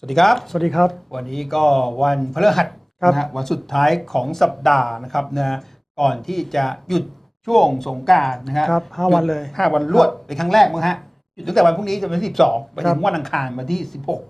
วัสดีครับ สวัสดีครับ วันนี้ก็วันพฤหัสครับนะฮะวันสุดท้ายของสัปดาห์นะครับนะก่อนที่จะหยุดช่วงสงกรารนะฮะครับห้าวันเลยห้าวันรวดเป็นครั้งแรกมั้งฮะหยุดตั้งแต่วันพรุ่งนี้จะเป็นที่สิบสองไปครัถึบงวันอังคารวันที่สิบหก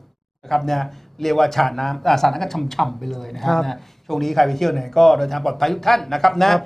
นะครับนะเรียกว่าฉาดน้ำอ่าสาดน้ำกันช่ำๆไปเลยนะครัครับบนะช่วงนี้ใครไปเที่ยวไหนก็เดินทางปลอดภัยทุกท่านนะครับนะครับ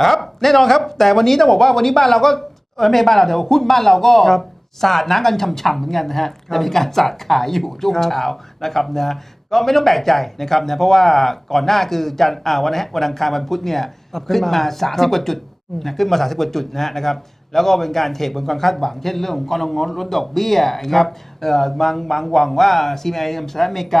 ครับแน่นอนครับ แต่วันนี้ต้องบอกว่าวันนี้บ้านเราก็เอ้ยไม่ใช่บ้านเราแต่ว่าหุ้นบ้านเราก็ครับ สาดน้ำกันช่ำๆเหมือนกันนะฮะครับแต่เป็นการสาดขายอยู่ช่วงครับเช้านะครับนะก็ไม่ต้องแปลกใจนะครับนะเพราะว่าก่อนหน้าคือจันทร์อ่าวันนี้วันอังคารวันพุธเนี่ยปรับขึ้นมาครับ30 กว่าจุดอืมนะขึ้นมา 30 กว่าจุดนะฮะนะครับแล้วก็เป็นการเทรดบนความคาดหวัง เช่นเรื่องของกรงงลดดอกเบี้ยนะครับเอ่อบางบางหวังว่า CPI สหรัฐอเมริกา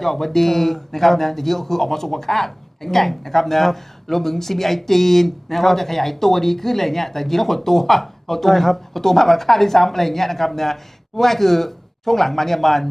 จะออกมาดีเออนะครับครับนะแต่ที่ก็คือออกมาสูงกว่าคาดแข็งแกร่งนะครับนะค รับรวมถึง CPI จีนนะครัว่าบจะขยายตัวดีขึ้นอะไรเงี้ยแต่จริงแล้วหดตัวหดตัวใช่ครับหดตัวมากกว่าคาดด้วยซ้ำอะไรเงี้ยนะครับนะพูดง่ายๆคือช่วงหลังมาเนี่ยมัน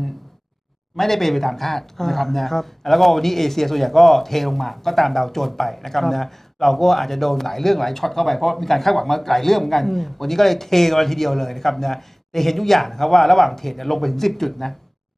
ไม่ได้เป็นไปตามคาดนะครับนะครับแล้วก็วันนี้เอเชียส่วนใหญ่ก็เทลงมาก็ตามดาวโจนส์ไปนะครับครับนะเราก็อาจจะโดนหลายเรื่องหลายช็อตเข้าไปเพราะมีการคาดหวังมาหลายเรื่องเหมือนกันอืมวันนี้ก็เลยเทกันมาทีเดียวเลยนะครับนะแต่เห็นทุกอย่างนะครับว่าระหว่างเทรดเนี่ยลงไปถึง10จุดนะ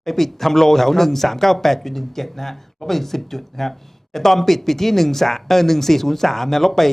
ไปปิดทำโลแถว1 3 9 8จุด17นะฮะลบไปถึง10จุดนะครับ แต่ตอนปิดปิดที่1 3เออ1403นะลบไป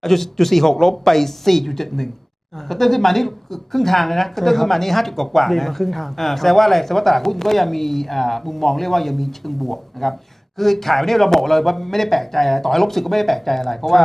อะจุดจุด46ลบไป4.71อ่าก็ตื้นขึ้นมานี่คือครึ่งทางเลยนะก็ตื้นขึ้นมานี่5จุดกว่าๆดีนะมาครึ่งทางอ่าครับแสดงว่าอะไรแสดงว่าตลาดหุ้นก็ยังมีอ่ามุมมองเรียกว่ายังมีเชิงบวกนะครับคือขายวันนี้เราบอกเลยว่าไม่ได้แปลกใจอะไรต่อให้ลบสึกก็ไม่ได้แปลกใจอะไร เพราะว่า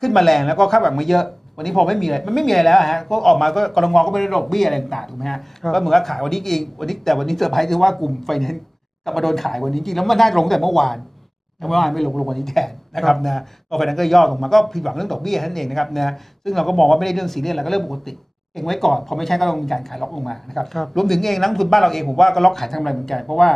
ขึ้นมาแรงแล้วก็คาดหวังมาเยอะ วันนี้พอไม่มีอะไรมันไม่มีอะไรแล้วอะฮะก็ออกมาก็กรงงก็ไม่ได้ดอกเบี้ยอะไรต่างๆถูกไหมฮะครับก็เหมือนกับขายวันนี้เองวันนี้แต่วันนี้เซอร์ไพรส์คือว่ากลุ่มไฟแนนซ์กลับมาโดนขายวันนี้จริงแล้วมันได้ลงแต่เมื่อวานแต่ เมื่อวานไม่ลงลงวันนี้แทนนะครับนะก็ไฟแนนซ์ก็ย่อลงมาก็ผิดหวังเรื่องดอกเบี้ยนั่นเองนะครับนะซึ่งเราก็มองว่าไม่ได้เรื่องซีเรียสอะไรก็เรื่องปกติเองไว้ก่อนพอไม่ใช่ก็ต้องมีการขายล็อกลงมานะครับครับรวมถึงเองนักลงทุนบ้านเราเองผมว่าก็ล็อกขายทางกำไรเหมือนกันเพราะว่า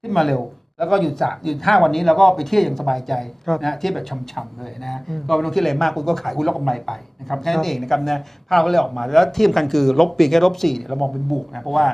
ขึ้นมาเร็วแล้วก็หยุดสะหยุดห้าวันนี้แล้วก็ไปเที่ยวอย่างสบายใจครับนะเที่ยวแบบช่ำๆเลยนะอืมก็ไม่ต้องคิดอะไรมากคุณก็ขายคุณล็อกกำไรไปนะครับแค่นั้นเองนะครับนะภาพก็เลยออกมาแล้วที่สำคัญคือลบเพียงแค่ลบสี่เนี่ยเรามองเป็นบวกนะเพราะว่า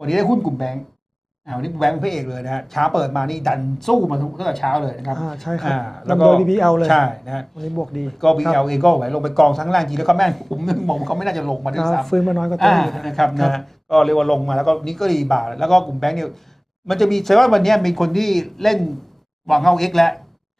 วันนี้ได้หุ้นกลุ่มแบงก์อ่า วันนี้แบงก์เป็นพระเอกเลยนะฮะเช้าเปิดมานี่ดันสู้มาตั้งแต่เช้าเลยนะครับอ่าใช่ครับอ่าแล้วนำก็โดย BBL เลยใช่นะฮะวันนี้บวกดีก็ BL เองก็ไหวลงไปกองทั้งล่างทีแล้วก็แม่งผมนึกมองว่าเขาไม่น่าจะลงมาด้วยครับซ้ำฟื้นมาน้อยกว่าตัวอ่าอยู่นะนะครับครันะบฮะก็เรียกว่าลงมาแล้วก็นี่ก็ดีบาทแล้วก็กลุ่มแบงก์เนี่ยมันจะมีแสดงว่าวันเนี้ยมีคนที่เล่นหวังเอา X แล้ว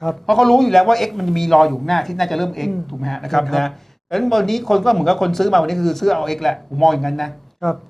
ครับเพราะเขารู้อยู่แล้วว่า X มันมีรออยู่ข้างหน้าที่น่าจะเริ่ม X อืมถูกไหมฮะนะครับครับนะเพราะฉะนั้นวันนี้คนก็เหมือนกับคนซื้อมาวันนี้คือซื้อเอา X แหละผมมองอย่างนั้นนะครับ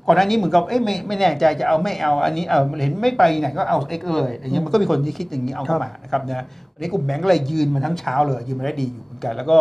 ก่อนหน้านี้เหมือนกับเอ๊ะไม่ไม่แน่ใจจะเอาไม่เอาอันนี้เอาเห็นไม่ไปไหนก็เอา X เลยอย่างเงี้ยมันก็มีคนที่คิดอย่างนี้เอาเข้ามานะครับนะวันนี้กลุ่มแบงก์ก็เลยยืนมาทั้งเช้าเลยยืนมาได้ดีอยู่เหมือนกัน แล้วก็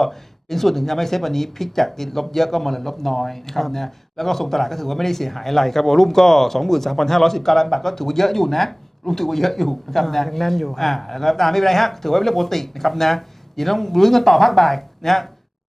เป็นส่วนหนึ่งที่ทำให้เซ็ตวันนี้พลิกจากติดลบเยอะก็มาเหลือลบน้อยนะครับนะแล้วก็ส่งตลาดก็ถือว่าไม่ได้เสียหายอะไรครับวอลุ่มก็23,519ล้านบาทก็ถือว่าเยอะอยู่นะรุ่มถือว่าเยอะอยู่นะครับนะยังแน่นอยู่ครับอ่าแล้วก็ตามไม่เป็นไรฮะถือว่าเป็นเรื่องปกตินะครับนะเดี๋ยวต้องลุ้นกันต่อภาคบ่ายนะ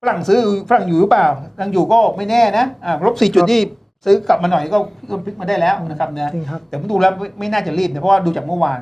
ฝรั่งซื้อฝรั่งอยู่หรือเปล่ายังอยู่ก็ไม่แน่นะอ่าลบสี่จุดนี่ ซื้อกลับมาหน่อยก็พลิกมาได้แล้วนะครับนะจริงครับ แต่ผมดูแล้วไม่ไม่น่าจะรีบนะเพราะว่าดูจากเมื่อวาน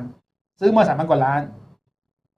ซื้อมาสามพันกว่าล้าน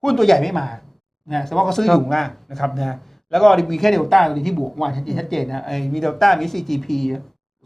หุ้นตัวใหญ่ไม่มานะแสดงว่าเขาซื้ออยู่ข้างล่างนะครับนะแล้วก็มีแค่เดลต้าตัวเดียวที่บวกเมื่อวานชัดเจนชัดเจนนะไอ้มีเดลต้ามี CGP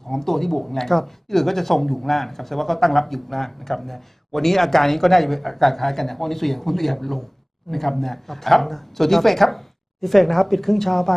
ของตัวที่บวกแรงครับ ที่เหลือก็จะทรงอยู่ข้างล่างนะครับแสดงว่าเขาตั้งรับอยู่ข้างล่างนะครับนะวันนี้อาการนี้ก็น่าจะเป็นอาการคล้ายกันนะเพราะวันนี้ส่วนใหญ่หุ้นตัวใหญ่มันลงนะครับนะปรับครัฐาบนนะส่วนที่เฟกครับ ดีเฟกนะครับ ปิดครึ่งเช้าไป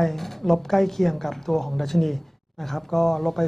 ลบใกล้เคียงกับตัวของดัชนี นะครับก็ลบไป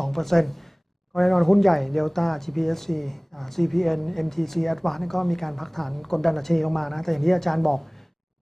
0.42%ก็แน่นอนหุ้นใหญ่เดลต้า GPSC อ่า CPN MTC Advance นี่ก็มีการพักฐานกดดันดัชนีลงมานะ แต่อย่างที่อาจารย์บอก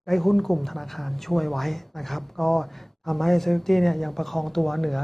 ได้หุ้นกลุ่มธนาคารช่วยไว้นะครับ ก็ทำให้เซฟตี้เนี่ยยังประคองตัวเหนือ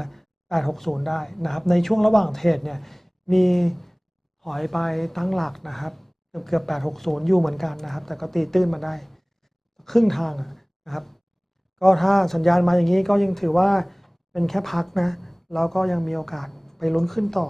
860 ได้นะครับ ในช่วงระหว่างเทรดเนี่ยมีถอยไปตั้งหลักนะครับ เกือบเกือบ860 อยู่เหมือนกันนะครับ แต่ก็ตีตื้นมาได้ ครึ่งทางนะครับ ก็ถ้าสัญญาณมาอย่างนี้ก็ยังถือว่า เป็นแค่พักนะแล้วก็ยังมีโอกาสไปลุ้นขึ้นต่อ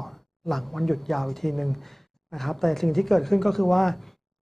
หลังวันหยุดยาวอีกทีหนึ่งนะครับ แต่สิ่งที่เกิดขึ้นก็คือว่า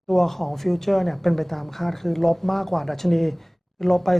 ตัวของฟิวเจอร์เนี่ยเป็นไปตามคาดคือลบมากกว่าดัชนีคือลบไป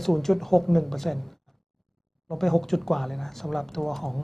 0.61%ลบไป 6 จุดกว่าเลยนะสำหรับตัวของ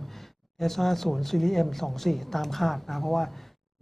S50 Series M 24 ตามคาดนะ เพราะว่า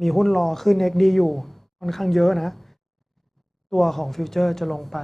มีหุ้นรอขึ้น XD อยู่ค่อนข้างเยอะนะ ตัวของฟิวเจอร์จะลงไป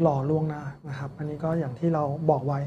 หล่อล่วงหน้านะครับ อันนี้ก็อย่างที่เราบอกไว้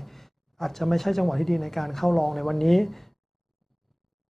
อาจจะไม่ใช่จังหวะที่ดีในการเข้าลองในวันนี้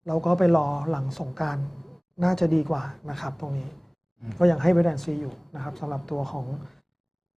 เราก็ไปรอหลังสงกรารน่าจะดีกว่านะครับ ตรงนี้อืมก็ยังให้เวทแอนซีอยู่นะครับสำหรับตัวของ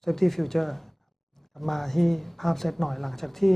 Safety Future กลับมาที่ภาพเซตหน่อยหลังจากที่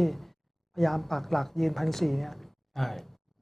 พยายามปักหลักยืนพันสี่เนี่ยใช่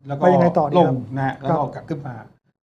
แล้วก็ไปยังไงต่อดีลครังบนะฮะแล้วก็กลับขึ้นมา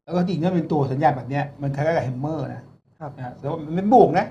แล้วก็จริงๆถ้าเป็นตัวสัญญาณแบบเนี้ยมันคล้ายๆกับแฮมเมอร์นะครับนะแต่ว่ามันเป็นบวกนะ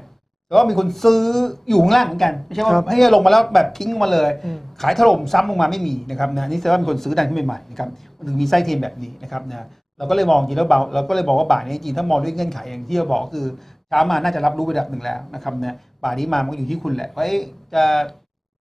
แต่ว่ามีคนซื้ออยู่ข้างล่างเหมือนกัน ไม่ใช่ว่าครับให้ลงมาแล้วแบบทิ้งมาเลย อืม ขายถล่มซ้ำลงมาไม่มีนะครับนะนี่แสดงว่ามีคนซื้อดันขึ้นใหม่ๆนะครับมันถึงมีไส้เทียมแบบนี้นะครับนะเราก็เลยมองจริงแล้วเบาเราก็เลยบอกว่าบาทนี้จริงๆถ้ามองด้วยเงื่อนไขอย่างที่เราบอกก็คือเช้ามาน่าจะรับรู้ระดับหนึ่งแล้วนะครับนะบาทนี้มามันก็อยู่ที่คุณแหละว่าเอ๊ะจะ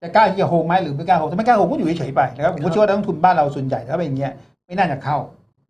จะกล้าที่จะโฮมไหมหรือไม่กล้าโฮมถ้าไม่กล้าโฮมก็อยู่เฉยๆไปนะครับผมก็เชื่อว่านักลงทุนบ้านเราส่วนใหญ่ถ้าเป็นอย่างเงี้ยไม่น่าจะเข้า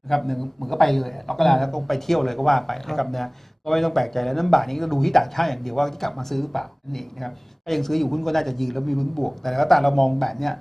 นะครับหนึ่งเหมือนก็ไปเลยเราก็ลาแล้วก็ไปเที่ยวเลยก็ว่าไปนะครับนะ ก็ไม่ต้องแปลกใจแล้วน้ำบาทนี้ก็ดูที่ต่างชาติอย่างเดียวว่าจะกลับมาซื้อหรือเปล่านั่นเองนะครับถ้ายังซื้ออยู่หุ้นก็น่าจะยืนแล้วมีลุ้นบวก แต่แล้วก็ตามเรามองแบบเนี้ย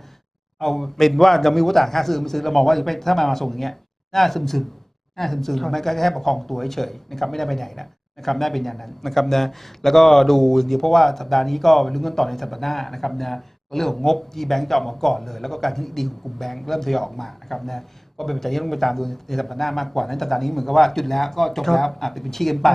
เอาเป็นว่าเราไม่รู้ต่างค่าซื้อไม่ซื้อเรามองว่าถ้ามามาส่งอย่างเงี้ยน่าซึมซึมๆน่าซึมซึมครับไม่ก็แค่ประคองตัวเฉยๆนะครับไม่ได้ไปไหนนะนะครับได้เป็นอย่างนั้นนะครับนะแล้วก็ดูเดี๋ยวเพราะว่าสัปดาห์นี้ก็ไปลุ้นกันต่อในสัปดาห์หน้านะครับนะ เรื่องของงบที่แบงก์จะออกมาก่อนเลย แล้วก็การที่ดีของกลุ่มแบงก์เริ่มทยอยออกมานะครับนะก็เป็นปัจจัยที่ต้องไปตามดูในสัปดาห์หน้ามากกว่านั้นสัปดาห์นี้เหมือนกับว่าจุดแล้วก็จบแล้วอะเป็นชี้กันไป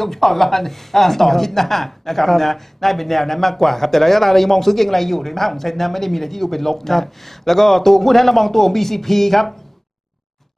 ยกชอบว่าอ่าต่ออาทิศหน้านะครับครับนะได้เป็นแนวนั้นมากกว่าครับแต่ระยะเวลาเรายังมองซื้อเก็งอะไรอยู่ในภาพของเซ็นนะไม่ได้มีอะไรที่ดูเป็นลบครันะบแล้วก็ตัวหุ้นนั้นเรามองตัวของ BCP ครับ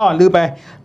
อ๋อลืมไป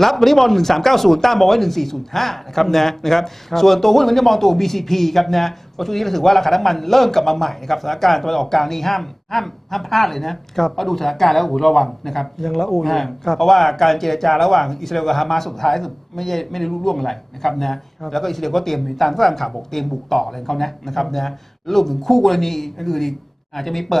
รับวันนี้มอง1390 ต้านมองไว้ 1405 นะครับนะนะครับครับส่วนตัวหุ้นวันนี้มองตัว BCP ครับนะเพราะช่วงนี้เราถือว่าราคาน้ำมันเริ่มกลับมาใหม่นะครับสถานการณ์ตะวันออกกลางนี่ห้ามห้ามห้ามพลาดเลยนะครับเพราะดูสถานการณ์แล้วโอ้โหระวังนะครับยังละอูอยู่อ่าครับเพราะว่าการเจรจาระหว่างอิสราเอลกับฮามาสสุดท้ายสุดไม่ได้ไม่ได้รู้ร่วงอะไรนะครับนะครับแล้วก็อิสราเอลก็เตรียมตามก็ตามข่าวบอกเตรียมบุกต่ออะไรของเขานะนะครับนะรวมถึงคู่กรณีอื่นๆอีก อาจจะมีเปิ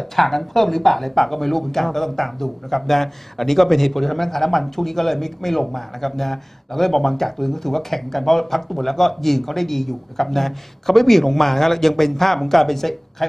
ดฉากกันเพิ่มหรือเปล่าอะไรเปล่าก็ไม่รู้เหมือนกันครับก็ต้องตามดูนะครับนะอันนี้ก็เป็นเหตุผลที่ทำให้ราคาน้ำมันช่วงนี้ก็เลยไม่ไม่ลงมานะครับนะเราก็เลยบอกบางจากตัวนึงก็ถือว่าแข็งกันเพราะพักตัวแล้วก็ยืนเขาได้ดีอยู่นะครับนะเขาไม่เบี่ยงลงมานะยังเป็นภาพของการเป็น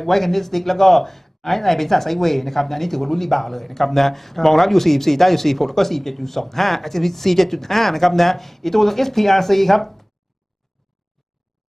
ไวท์แคนดิสติกแล้วก็ไอ้ในเป็นสัตว์ไซด์เวย์นะครับนะอันนี่ถือว่ารุ่นรีบาวด์เลยนะครับนะครับมองรับอยู่ 44 ได้อยู่ 46 แล้วก็ 47.25 47.5 นะครับนะอีกตัวหนึง SPRC ครับ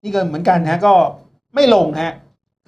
นี่ก็เหมือนกันนะก็ไม่ลงฮะ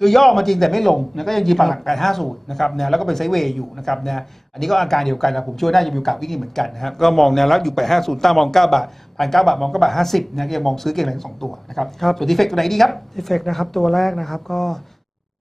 คือย่อมาจริงแต่ไม่ลงนะก็ยังยืนปักหลัก850นะครับนะแล้วก็เป็นไซด์เวย์อยู่นะครับนะอันนี้ก็อาการเดียวกันนะผมเชื่อว่าน่าจะมีโอกาสวิ่งเหมือนกันนะครับก็มองแนวรับอยู่850ต้ามอง 9 บาทผ่าน9บาทมอง9บาท50นะก็ยังมองซื้อเก่งแรงสองตัวนะครับครับส่วนที่เฟกตัวไหนดีครับเอฟเฟกนะครับตัวแรกนะครับก็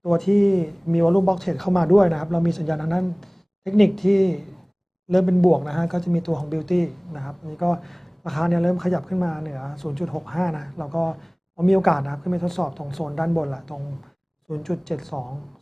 ตัวที่มีวอลลุ่มบล็อกเทรดเข้ามาด้วยนะครับเรามีสัญญาณทางด้านเทคนิคที่เริ่มเป็นบวกนะฮะก็จะมีตัวของ Beauty นะครับอันนี้ก็ราคาเนี่ยเริ่มขยับขึ้นมาเหนือ 0.65 นะเราก็มีโอกาสนะครับขึ้นไปทดสอบตรงโซนด้านบนแหละตรง 0.72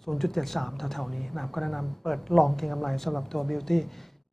0.73 แถวๆนี้นะครับก็แนะนำเปิดลองเก็งกำไรสำหรับตัว Beauty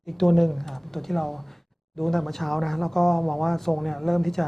อีกตัวหนึ่งอ่าเป็นตัวที่เราดูตั้งแต่เมื่อเช้านะ แล้วก็มองว่าทรงเนี่ยเริ่มที่จะ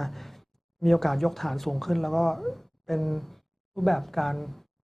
มีโอกาสยกฐานสูงขึ้น แล้วก็เป็นรูปแบบการ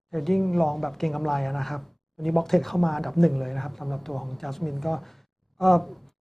เทรดดิ้งลองแบบเก็งกำไรนะครับวันนี้บล็อกเทรดเข้ามาอันดับหนึ่งเลยนะครับสำหรับตัวของ Jasmine ก็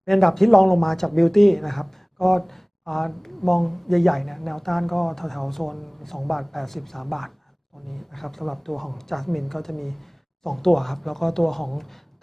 เป็นอันดับที่รองลงมาจาก Beauty นะครับ ก็มองใหญ่ๆเนี่ยแนวต้านก็แถวๆโซน 2 บาท80 3บาท ตัวนี้นะครับสำหรับตัวของ Jasmine ก็จะมี 2 ตัวครับ แล้วก็ตัวของ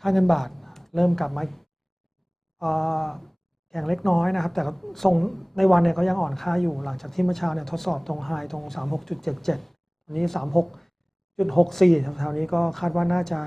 ค่าเงินบาทเริ่มกลับมาแข็งเล็กน้อยนะครับ แต่ทรงในวันเนี่ยก็ยังอ่อนค่าอยู่หลังจากที่เมื่อเช้าเนี่ยทดสอบตรงไฮตรง 36.77วันนี้ 36.64แถวๆนี้ก็คาดว่าน่าจะ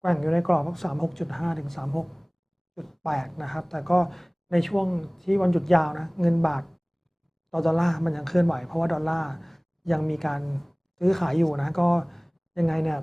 แกว่งอยู่ในกรอบสัก36.5 ถึง 36.8 นะครับ แต่ก็ในช่วงที่วันหยุดยาวนะ เงินบาทต่อดอลลาร์มันยังเคลื่อนไหว เพราะว่าดอลลาร์ยังมีการ ซื้อขายอยู่นะก็ยังไงเนี่ย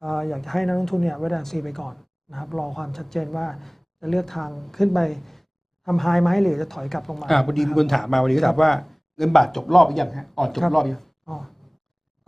เอ่ออยากจะให้นักลงทุนเนี่ยเวลาซีไปก่อนนะครับรอความชัดเจนว่าจะเลือกทางขึ้นไปทำไฮไหมหรือจะถอยกลับลงมาอ่าพอดีมีคนถามมาวันนี้ก็ถามว่าเงินบาทจบรอบหรือยังฮะอ่อนจบรอบหรือยังอ๋อ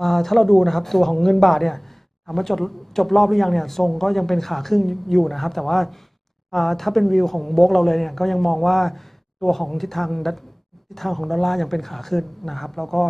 อ่าถ้าเราดูนะครับตัวของเงินบาทเนี่ยถามว่าจบจบรอบหรือยังเนี่ยทรงก็ยังเป็นขาขึ้นอยู่นะครับ แต่ว่าอ่าถ้าเป็นวิวของโบกเราเลยเนี่ยก็ยังมองว่าตัวของทิศทางดัทิศทางของดอลลาร์ยังเป็นขาขึ้นนะครับ แล้วก็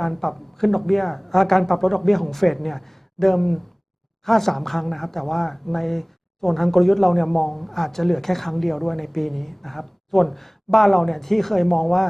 การปรับขึ้นดอกเบี้ยาการปรับลดดอกเบี้ยของเฟดเนี่ยเดิมคาดสามครั้งนะครับ แต่ว่าในส่วนทางกลยุทธ์เราเนี่ยมองอาจจะเหลือแค่ครั้งเดียวด้วยในปีนี้นะครับ ส่วนบ้านเราเนี่ยที่เคยมองว่า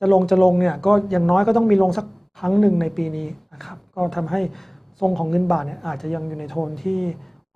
จะลงจะลงเนี่ยก็อย่างน้อยก็ต้องมีลงสักครั้งหนึ่งในปีนี้นะครับ ก็ทำให้ทรงของเงินบาทเนี่ยอาจจะยังอยู่ในโทนที่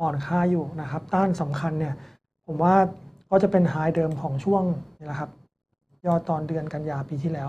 อ่อนค่าอยู่นะครับ ต้านสำคัญเนี่ยผมว่าก็จะเป็นไฮเดิมของช่วงนี่แหละครับยอดตอนเดือนกันยาปีที่แล้ว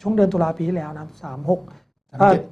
ช่วงเดือนตุลาปีที่แล้วนะครับสามหกสามเจ็ด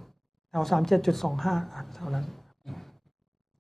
แถวสามเจ็ดจุดสองห้าเท่านั้น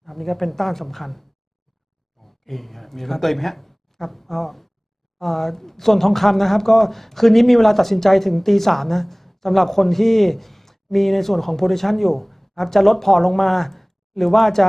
ครับนี่ก็เป็นต้านสำคัญโอเคฮะมีเพิ่มเติมไหมฮะครับก็เอ่อส่วนทองคำนะครับ ก็คืนนี้มีเวลาตัดสินใจถึงตีสามนะสำหรับคนที่มีในส่วนของ position อยู่นะครับจะลดพอร์ตลงมา หรือว่าจะ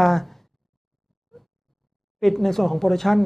ปิดในส่วนของ position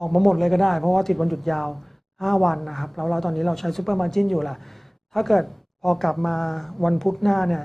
ออกมาหมดเลยก็ได้ เพราะว่าติดวันหยุดยาว 5 วันนะครับแล้วเราตอนนี้เราใช้ซูเปอร์มาร์จินอยู่แหละถ้าเกิดพอกลับมาวันพุธหน้าเนี่ย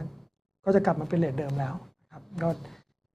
ก็จะกลับมาเป็นเลทเดิมแล้วครับก็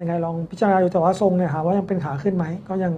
ยังไงลองพิจารณาดูแต่ว่าทรงเนี่ยหาว่ายังเป็นขาขึ้นไหมก็ยัง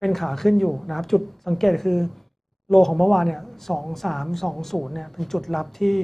เป็นขาขึ้นอยู่นะครับ จุดสังเกตคือโลของเมื่อวานเนี่ยสองสามสองศูนย์เนี่ยเป็นจุดรับที่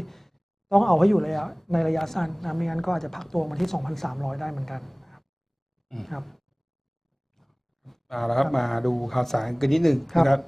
ต้องเอาให้อยู่ระยะในระยะสั้นนะไม่งั้นก็อาจจะพักตัวมาที่2,300ได้เหมือนกันนะครับอืมครับเอาละครับมาดูข่าวสารกันนิดหนึ่งครับนะครับ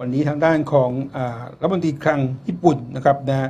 วันนี้ทางด้านของอ่ารัฐมนตรีคลังญี่ปุ่นนะครับนะ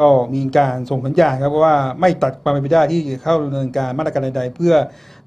ก็มีการส่งสัญญาณครับว่าไม่ตัดความเป็นไปได้ที่จะเข้าดำเนินการมาตรการใดๆ เพื่อ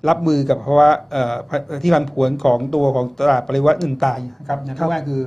รับมือกับภาวะเอ่อที่ผันผวนของตัวของตลาดปริวัติเงินตายนะครับนะครัก็บว่าคือ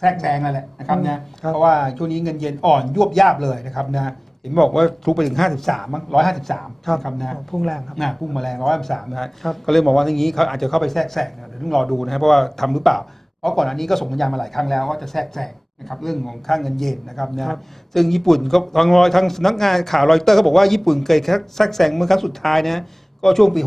แทรกแซงนั่นแหละนะครับนะครับเพราะว่าช่วงนี้เงินเยนอ่อนยวบยาบเลยนะครับนะเห็นบอกว่าทุกไปถึง 53มั้ง153ครับนะครับนะพุ่งแรงครับนะพุ่งมาแรง153นะฮะครับก็เลยบอกว่าอย่างนี้เขาอาจจะเข้าไปแทรกแซงนะเดี๋ยวต้องรอดูนะครับเพราะว่าทำหรือเปล่า เพราะก่อนอันนี้ก็ส่งสัญญาณมาหลายครั้งแล้วว่าจะแทรกแซงนะครับเรื่องของค่าเงินเยนนะครับนะครับซึ่งญี่ปุ่นก็ทางรอยทางสำนักงานข่าวรอยเตอร์เขาบอกว่าญี่ปุ่นเคยแทรกแซงเมื่อครั้งสุดท้ายนะก็ช่วงปี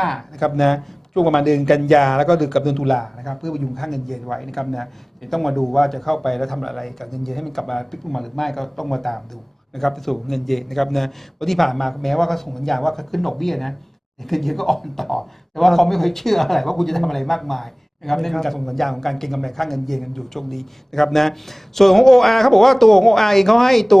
65 นะครับนะช่วงประมาณเดือนกันยาแล้วก็เดือนกับเดือนตุลานะครับเพื่อพยุงค่าเงินเยนไว้นะครับนะเดี๋ยวต้องมาดูว่าจะเข้าไปแล้วทำอะไรกับเงินเยนให้มันกลับมาพลิกลงมาหรือไม่ก็ต้องมาตามดูนะครับไปสู่เงินเยนนะครับนะเพราะที่ผ่านมาแม้ว่าเขาส่งสัญญาณว่าเขาขึ้นดอกเบี้ยนะแต่เงินเยนก็อ่อนต่อ แต่ว่าเขาไม่เคยเชื่ออะไรว่าคุณจะทำอะไรมากมาย นะครับนี่เป็นการส่งสัญญาณของการเก็งกำไรค่าเงินเยนกันอยู่ช่วงนี้นะครับนะส่วนของ OR เขาบอกว่าตัวของ OR เองเขาให้ตัว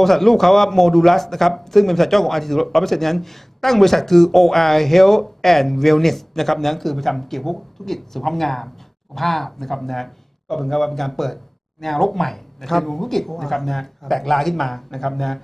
บริษัทลูกเขาว่า Modulus นะครับซึ่งเป็นบริษัทเจ้าของ RT ร้อยเปอร์เซ็นต์นั้น ตั้งบริษัทคือ OR Health and Wellness นะครับนั่นคือไปทำเกี่ยวกับพวกธุรกิจสุขภาพงามสุขภาพนะครับนะก็เป็นการว่าเป็นการเปิดแนวรบใหม่ในครับเชิงธุรกิจนะครับนะครับแตกลายขึ้นมานะครับนะ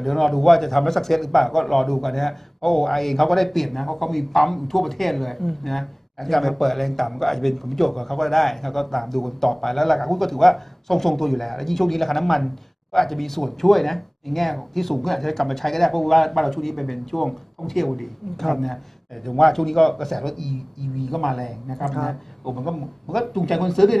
เดี๋ยวรอดูว่าจะทำแล้วสักเซสหรือเปล่าก็รอดูกันนะฮะเพราะ OR เองเขาก็ได้เปรียบนะเพราะเขามีปั๊มอยู่ทั่วประเทศเลยอืมนะ การไปเปิดแรงต่ำก็อาจจะเป็นผลประโยชน์กับเขาก็ได้นะครับก็ตามดูกันต่อไปแล้วราคาหุ้นก็ถือว่าทรงๆตัวอยู่แล้วแล้วยิ่งช่วงนี้ราคาน้ำมันก็อาจจะมีส่วนช่วยนะในแง่ของที่สูงขึ้นอาจจะกลับมาใช้ก็ได้เพราะว่าบ้านเราช่วงนี้เป็นเป็นช่วงท่องเที่ยวดีครับนะแต่ถึงว่าช่วงนี้ก็กระแสรถ E EV ก็มาแรงนะครับครับนะโอ้มันก็มันก็จูงใจคนซื้อด้วย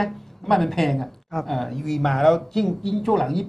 นะน้ำมันมันแพงอะครับเอ่อ EV มาแล้วยิ่งยิ่งช่วงหลังยิ่ง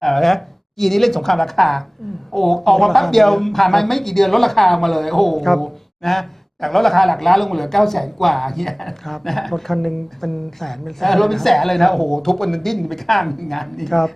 เอ่อนะจีนนี่เล่นสงครามราคาอืมโอ้ออกมาแป๊บเดียวผ่านมาไม่กี่เดือนลดราคามาเลย โอ้โหครับนะ จากลดราคาหลักล้านลงมาเหลือเก้าแสนกว่าอย่างเงี้ยครับนะฮะรถคันหนึ่งเป็นแสนเป็นแสเออนรถเป็นแสนเลยนะโอ้โหทุบกันดิ้นไปข้างหนึ่งงานนี้ครับ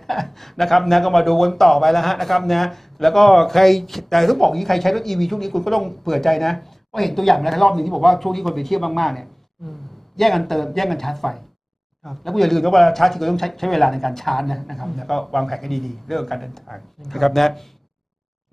นะครับนะก็มาดูวนต่อไปแล้วฮะนะครับนะแล้วก็ใครแต่ต้องบอกอย่างนี้ใครใช้รถ EV ช่วงนี้คุณก็ต้องเผื่อใจนะเพราะเห็นตัวอย่างแล้วรอบหนึงที่บอกว่าช่วงนี้คนไปเที่ยวมากๆเนี่ยอืมแย่งกันเติมแย่งกันชาร์จไฟครับแล้วคุณอย่าลืมนะว่าชาร์จทีก็ต้องใช้ใช้เวลาในการชาร์จนะนะครับแล้วก็วางแผนให้ดีๆ เรื่องของการเดินทางนะครับนะ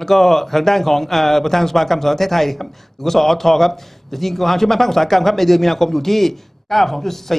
แล้วก็ทางด้านของเอ่อประธานสภากรรมสารเทศไทยครับหรือว่าสอทครับแต่จริงๆความเชื่อมั่นภาคอุตสาหกรรมครับในเดือนมีนาคมอยู่ที่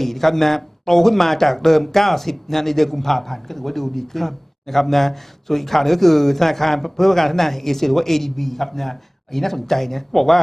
92.4นะครับนะโตขึ้นมาจากเดิม 90นะในเดือนกุมภาพันธ์ก็ถือว่าดูดีขึ้นครับนะครับนะส่วนอีกข่าวหนึงก็คือธนาคารเพื่อการพัฒนาแห่งเอเชียหรือว่า ADB ครับนะอันนี้น่าสนใจนะบอกว่า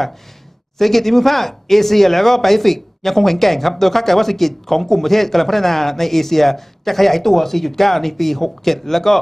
เศรษฐกิจในภูมิภาคเอเชีย แล้วก็แปซิฟิกยังคงแข็งแกร่งครับ โดยคาดการณ์ว่าเศรษฐกิจของกลุ่มประเทศกำลังพัฒนาในเอเชีย จะขยายตัว 4.9 ในปี 67 แล้วก็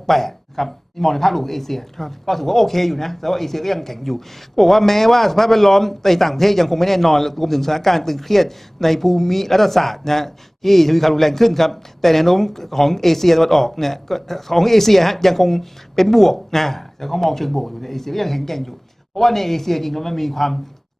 68 ครับนี่มองในภาพรวมของเอเชียครับก็ถือว่าโอเคอยู่นะแต่ว่าเอเชียก็ยังแข็งอยู่เขาบอกว่าแม้ว่าสภาพแวดล้อมในต่างประเทศยังคงไม่แน่นอนรวมถึงสถานการณ์ตึงเครียดในภูมิรัฐศาสตร์นะที่ทวีความรุนแรงขึ้นครับ แต่แนวโน้มของเอเชียตะวันออกเนี่ยก็ของเอเชียฮะยังคงเป็นบวกนะแต่เขามองเชิงบวกอยู่ในเอเชียก็ยังแข็งแกร่งอยู่ เพราะว่าในเอเชียจริงๆแล้วมันมีความ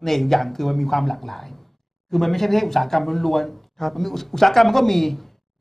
ในอยู่อย่างคือมันมีความหลากหลาย คือมันไม่ใช่ประเทศอุตสาหกรรมล้วนๆครับมันมีอุตสาหกรรมมันก็มี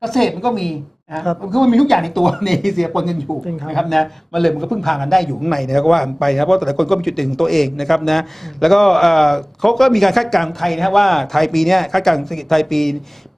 เกษตรมันก็มีนะ ครับคือมันมีทุกอย่างในตัวในเอเชียปนกันอยู่จริงครับนะครับนะมันเลยมันก็พึ่งพากันได้อยู่ข้างในนะครับก็ว่ากันไปนะเพราะแต่ละคนก็มีจุดเด่นของตัวเองนะครับนะแล้วก็เอ่อเขาก็มีการคาดการณ์ไทยนะครับว่าไทยปีเนี้ยคาดการณ์เศรษฐกิจไทยปี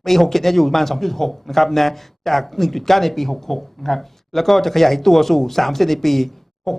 ปี67เนี่ยอยู่ประมาณ2.6นะครับนะจาก1.9ในปี66นะครับแล้วก็จะขยายตัวสู่3เซนในปี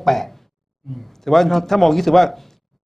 68อืมถือว่าครับถ้ามองอย่างนี้ถือว่า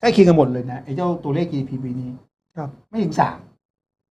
ใกล้เคียงกันหมดเลยนะไอ้เจ้าตัวเลข GDP ปีนี้ครับไม่ถึงสาม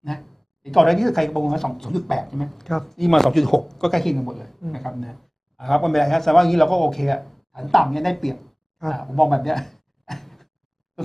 นะไอ้ ก่อนหน้านี้คือใครประเมินมาสองสองจุดแปดใช่ไหมครับ นี่มาสองจุดหกก็ใกล้เคียงกันหมดเลยอืมนะครับนะอ่าครับไม่เป็นไรครับแสดงว่าอย่างนี้เราก็โอเคอะฐานต่ำเนี่ยได้เปรียบครับอ่าผมมองแบบเนี้ย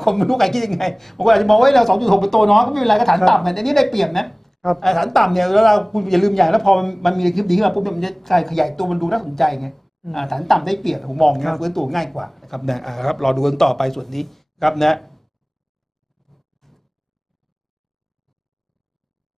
คนไม่รู้ใครคิดยังไงบางคนอาจจะมองว่าเฮ้ยเราสองจุดหกเป็นตัวน้อยก็ไม่เป็นไรก็ฐานต่ำเนี่ยอันนี้ได้เปรียบนะครับอ่าฐานต่ำเนี่ยแล้วเราคุณอย่าลืมอย่างแล้วพอมันมันมีคลิปดีขึ้นมาปุ๊บเนี่ยมันจะขยายตัวมันดูน่าสนใจไงอืมอ่าฐานต่ำได้เปรียบผมมองคนะรับฟื้นตัวง่ายกว่านะครับนะอ่าครับรอดูกันต่อไปส่วนนี้ครับนะ อ่า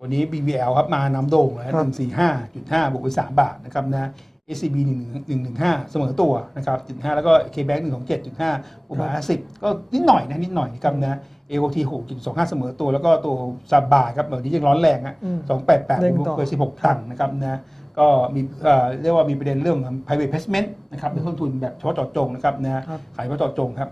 วันนี้ BBL ครับมานำโด่งเลยครัหบนึ่งสี่ห้าจุดห้าบวกไปสามบาทนะครับนะ SCB หนึ่งหนึ่งหนึ่งห้าเสมอตัวนะครับจุดห้าแล้วก็ KBank หนึ่งของเจ็ดจุดห้าบวกมาสิบก็นิดหน่อยนะนิดหน่อยครับนะ AOT หกจุดสองห้าเสมอตัวแล้วก็ตัวซาบาครับแบบนี้ยังร้อนแรงอะอืมสองแปดแปดเด้งบวกต่อไปสิบหกตังค์นะครับนะก็มีเอ่อเรียกว่ามีประเด็นเรื่องของ private placement นะครับในต้นทุนแบบเฉพาะเจาะจงนะครับนะฮะครับขายเฉพาะเจาะจงครับ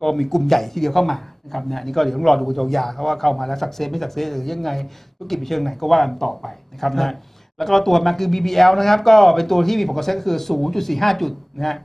ก็มีกลุ่มใหญ่ที่เดียวเข้ามานะครับนะนี่ก็เดี๋ยวต้องรอดูยาวๆครับว่าเข้ามาแล้วสักเซสไม่สักเซสหรือยังไงธุรกิจไปเชิงไหนก็ว่ากันต่อไปนะครับนะแล้วก็ตัวมาคือ BBL นะครับ ก็เป็นตัวที่มีผลกระทบก็คือ 0.45 จุดนะฮะ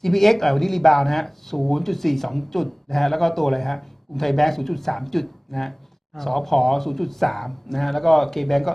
CPX เอ่อวันนี้รีบาวนะฮะ 0.42 จุดนะฮะแล้วก็ตัวอะไรฮะกรุงไทยแบงก์0.3 จุดนะฮะครับสพ0.3 นะฮะแล้วก็ K-Bank ก็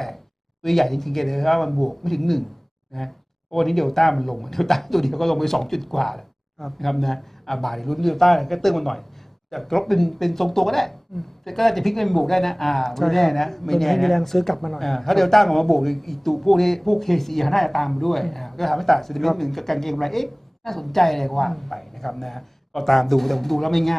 0.28 ตัวใหญ่จริงๆเกเดว่ามันบวกไม่ถึง1นะฮะเพราะวันนี้เดลต้ามันลงเดลต้าตัวเดียวก็ลงไป 2 จุดกว่าแล้วครับนะครับนะอ่า บาทในรุ่นเดลต้าก็ตึ้งมาหน่อยแต่ลบเป็นเป็นทรงตัวก็ได้อืมแต่ก็อาจจะพลิกเป็นบวกได้นะอ่าไม่แน่นะไม่แน่ให้มีแรนะงซื้อกลับมาหน่อยอ่าถ้าเดลต้าออกมาบวกอีกตัวพวกนี้พวก KCE น่าจะตามมาด้วยอ่าก็ทำให้ตลาดเซ็นติเมนต์หนึ่งกับการเก็งกำไรเอ๊ะน่าสนใจอะไรก็ว่าไปนะครับนะก็ตามดูแต่ผมดูแล้วไม่ง่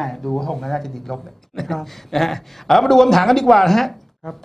าย ดูว่าคงน่าจะติดลบเลยครับนะฮะเอามาดูคำถามกันดีกว่านะฮะครับ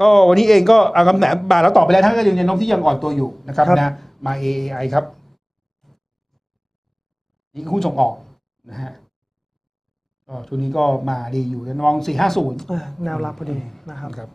ก็วันนี้เองก็เอาคำถามบาทเราตอบไปแล้วท่านก็ยังยังน้องที่ยังอ่อนตัวอยู่นะครับนะมา AAI ครับ นี่คือหุ้นส่งออกนะฮะก็ช่วงนี้ก็มาดีอยู่นะมอง450อ่าแนวรับพอดีนะครับครับ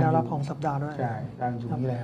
แนวรับของสัปดาห์ด้วยใช่ตั้งอยู่นี่แหละ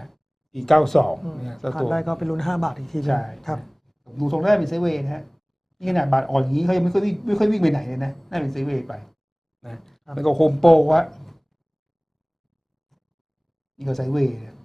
ปีเก้าสองอืมเนี่ยเจ้าผ่าตันวได้ก็เป็นลุ้นห้าบาทอีกทีหนึ่งใช่ครับผมดูทรงได้เป็นไซด์เวย์นะฮะนี่ขนาดบาทอ่อนอย่างนี้เขายังไม่ค่อยวิ่งไม่ค่อยวิ่งไปไหนเลยนะน่าเป็นไซด์เวย์ไปนะครับแล้วก็โฮมโปรวะนี่ก็ไซด์เวย์นะ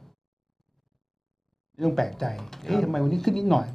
ไม่ต้องแปลกใจ เอ๊ะทำไมวันนี้ขึ้นนิดหน่อย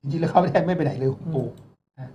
จริงๆแล้วเขาไม่ได้ไม่ไปไหนเลยโฮมโปรนะ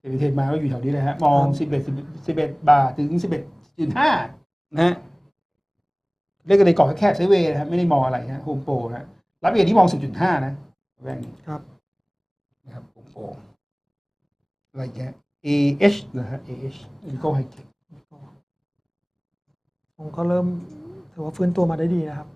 เอเทนมาก็อยู่แถวนี้เลยฮะ มองสิบเอ็ดสิบเอ็ดบาทถึงสิบเอ็ดจุดห้านะฮะเล่นกันในกรอบแคบๆไซด์เวย์นะครับไม่ได้มองอะไรนะโฮมโปรนะรับเอียที่มองสิบจุดห้านะแว่นครับนะครับโฮมโปรอะไรเงี้ย AH นะฮะ AH อีโก้ไฮเทคผมก็เริ่มถือว่าฟื้นตัวมาได้ดีนะครับ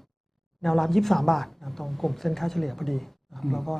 แนวรับ 23 บาทนะครับตรงกลุ่มเส้นค่าเฉลี่ยพอดีนะครับแล้วก็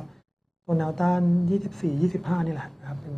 ตัวแนวต้าน 24 25 นี่แหละนะครับ เป็น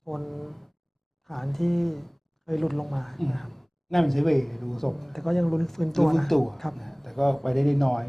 โซนฐานที่เคยหลุดลงมานะครับน่าเป็นไซด์เวย์ดูทรงแต่ก็ยังลุ้นฟื้นตัตัววฟื้นนะตัวครับนะแต่ก็ไปได้น้อย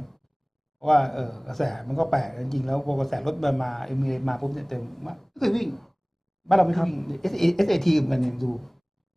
เพราะว่าเออกระแสมันก็แปลกจริงๆแล้วพอกระแสรถมามาเอ็มมาปุ๊บเนี่ยเต็มไม่เคยวิ่งบ้านเราไม่เคยวิ่ง S A S A T มันยังดู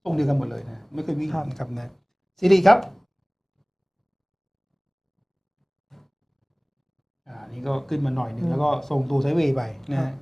ทรงเดียวกันหมดเลยนะ ไม่เคยวิ่งครับนะครับนะซีรีครับ อ่า นี่ก็ขึ้นมาหน่อยหนึ่งแล้วก็ทรงตัวไซด์เวย์ไปนะฮะ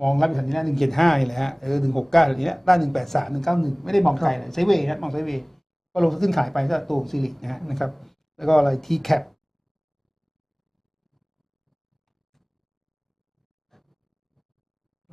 มองรับอยู่แถวนี้นะหนึ่งเจ็ดห้านี่แหละฮะเออหนึ่งหกเก้าแถวนี้นะด้านหนึ่งแปดสามหนึ่งเก้าหนึ่งไม่ได้มองไกลเลยไซด์เวย์นะมองไซด์เวย์ก็ลงขึ้นขายไปก็ตัวของซีรีนะฮะนะครับ แล้วก็อะไรทีแคป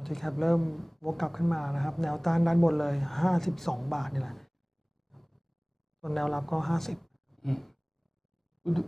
ที่แคปเริ่มวกกลับขึ้นมานะครับ แนวต้านด้านบนเลย52บาทนี่แหละส่วนแนวรับก็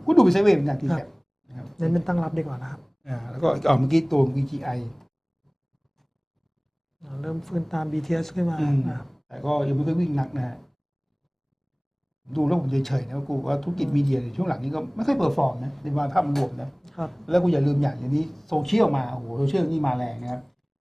ก็ดูเป็นไซด์เวย์เหมือนกันทีแคปนะครับ50 เน้นเป็นตั้งรับดีกว่านะครับอ่าแล้วก็อ๋อเมื่อกี้ตัว VGI เริ่มฟื้นตาม BTS ขึ้นมาอืม นะครับ แต่ก็ยังไม่ค่อยวิ่งหนักนะฮะดูแล้วผมเฉยๆนะว่ากูว่าธุรกิจมีเดียในช่วงหลังนี้ก็ไม่ค่อยเปอร์ฟอร์มนะในวาภาพรวมนะครับ แล้วคุณอย่าลืมอย่างอย่างนี้โซเชียลมาโอ้โหโซเชียลนี่มาแรงนะครับ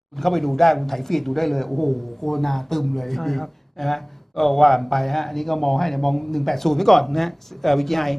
คุณเข้าไปดูได้คุณถ่ายฟีดดูได้เลย โอ้โหโฆษณาตึมเลยใช่ครับ นะฮะก็ว่าไปฮะ อันนี้ก็มองให้เนี่ยมองหนึ่งแปดศูนย์ไว้ก่อนนะเอ่อ VGI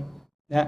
นะฮะ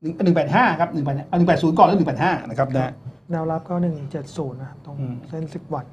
หนึ่งหนึ่งแปดห้าครับหนึ่งแปดหนึ่งแปดศูนย์ก่อนแล้วหนึ่งแปดห้านะครับนะแนวรับก็170นะครับตรงอืมเส้น10วัตต์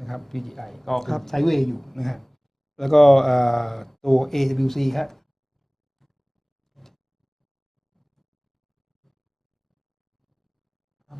นะครับ VGI ก็เป็ครันบไซด์เวย์อยู่นะฮะแล้วก็เอ่อตัว AWC ครับ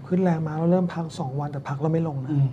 ขึ้นแรงมาแล้วเริ่มพัก2วันแต่พักแล้วไม่ลงนะอืม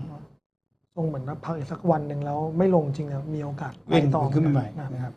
ทรงเหมือนว่าพักอีกสักวันหนึ่งแล้วไม่ลงจริงเนี่ยมีโอกาสเร่งไปต่อขึ้นมาใหม่นะครับนะครับ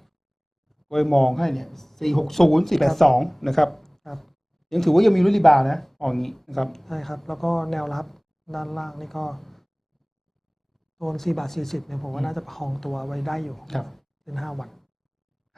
ก็มองให้เนี่ย460 482นะครับครับ ยังถือว่ายังมีรุ่นรีบาวด์นะออกอย่างนี้นะครับ ใช่ครับ แล้วก็แนวรับด้านล่างนี่ก็โซน4บาท40เนี่ยผมว่าน่าจะประคองตัวไว้ได้อยู่ครับ เป็น5วัน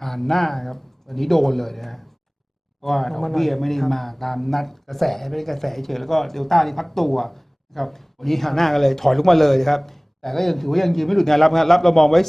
หานหน้าครับวันนี้โดนเลยนะฮะเพราะว่าดลองกมาหน่อยเบี้ยไม่ได้ครับมาตามนัดกระแสไม่ได้กระแสเฉยแล้วก็เดลต้านี่พักตัวนะครับวันนี้หานหน้าก็เลยถอยลงมาเลยนะครับ แต่ก็ยังถือว่ายังยืนไม่หลุดแนวรับนะรับเรามองไว้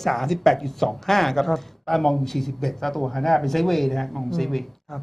38.25ครับครับต้านมองอยู่41ถ้าตัวหานหน้าเป็นไซด์เวย์นะฮะมองไซด์เวย์ครับ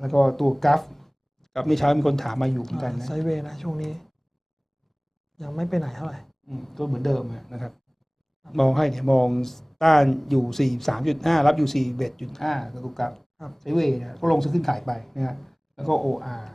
แล้วก็ตัวกราฟกับนี่เช้ามีคนถามมาอยู่เหมือนกันนะไซด์เวย์นะช่วงนี้ ยังไม่ไปไหนเท่าไหร่อืมก็เหมือนเดิมนะครับ มองให้เนี่ยมองต้านอยู่สี่สามจุดห้ารับอยู่สี่เบ็ดจุดห้าตัวกลับครับไซด์เวย์นะก็ลงซื้อขึ้นขายไปนะฮะแล้วก็โออาร์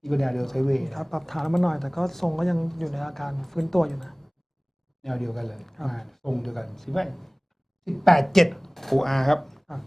นี่ก็แนวเดียวไซด์เวย์ครับปรับฐานมาหน่อยแต่ก็ทรงก็ยังอยู่ในอาการฟื้นตัวอยู่นะ แนวเดียวกันเลยครับ อ่าทรงเดียวกันซิว่าสิบแปดเจ็ด OR ครับครับ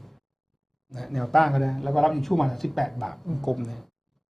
นะแนวต้านก็ได้ แล้วก็รับอยู่ช่วงมาสิบแปดบาทกลมเลย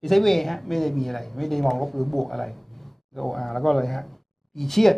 ไซเวย์ฮะ ไม่ได้มีอะไร ไม่ได้มองลบหรือบวกอะไรก็ OR แล้วก็เลยฮะอีเชียด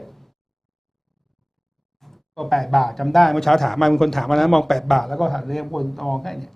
ก็แปดบาทจำได้เมื่อเช้าถามมามีคนถามมานะมองแปดบาทแล้วก็ถามเรียกคนมองแค่เนี่ย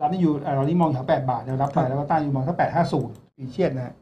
รับนี่อยู่เรานี่มองแถวแปดบาทเดี๋ยวรับไปแล้วก็ต้านอยู่มองถ้าแปดห้าศูนย์อีเชียดนะ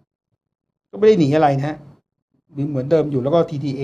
ก็ไม่ได้หนีอะไรนะฮะเหมือนเดิมอยู่แล้วก็ TTA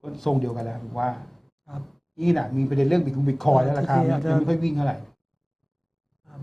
ก็ทรงเดียวกันแล้วผมว่าครับ นี่ขนาดมีประเด็นเรื่องบิตคงบิตคอยแล้วราคา TTA อาจจะยังไม่ค่อยวิ่งเท่าไหร่ครับ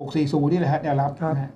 หกสี่ศูนย์นี่แหละฮะแนวรับครับนะฮะ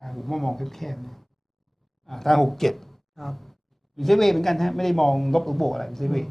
อ่าผมว่ามองแคบๆนะอ่าทางหกเจ็ดครับมีเซเวย์เหมือนกันฮะ ไม่ได้มองลบหรือบวกอะไรมีเซเวย์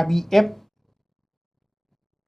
RBF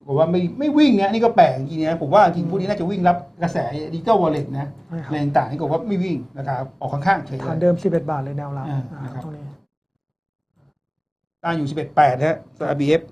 ผมว่าไม่ไม่วิ่งนะนี่ก็แปลกจริงๆนะผมว่าจริงๆพวกนี้น่าจะวิ่งรับกระแสดิจิตอลวอลเล็ตนะใช่ครับอะไรต่างๆนี่ก็ว่าไม่วิ่งนะครับออกข้างๆเฉยฐานเลยเดิม 11 บาทเลยแนวรับอ่าอ่านะครับตรงนี้ ต้านอยู่สิบเอ็ดแปดฮะ RBF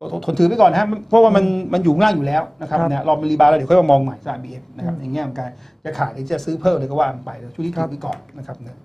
ก็ทนถือไปก่อนนะฮะเพราะว่ามันมันอยู่ข้างล่างอยู่แล้วนะครับเนี่ยรอมันรีบาวด์แล้วเดี๋ยวค่อยมามองใหม่ RBF นะครับอย่างเงี้ยเหมือนกันจะขายหรือจะซื้อเพิ่มเลยก็ว่ามันไปแต่ช่วงนี้ถือไปก่อนนะครับเนี่ย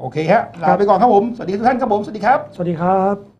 โอเคฮะลาไปก่อนครับผม สวัสดีทุกท่านครับผม สวัสดีครับ สวัสดีครับ